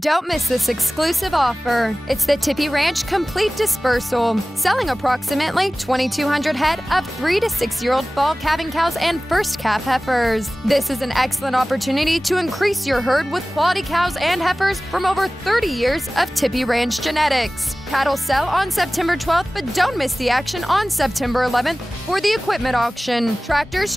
Don't miss this exclusive offer. It's the Tippie Ranch Complete Dispersal, selling approximately 2,200 head of three to six year old fall calving cows and first calf heifers. This is an excellent opportunity to increase your herd with quality cows and heifers from over 30 years of Tippie Ranch genetics. Cattle sell on September 12th, but don't miss the action on September 11th for the equipment auction. Tractors,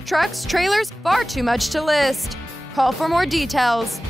trucks, trailers, far too much to list. Call for more details.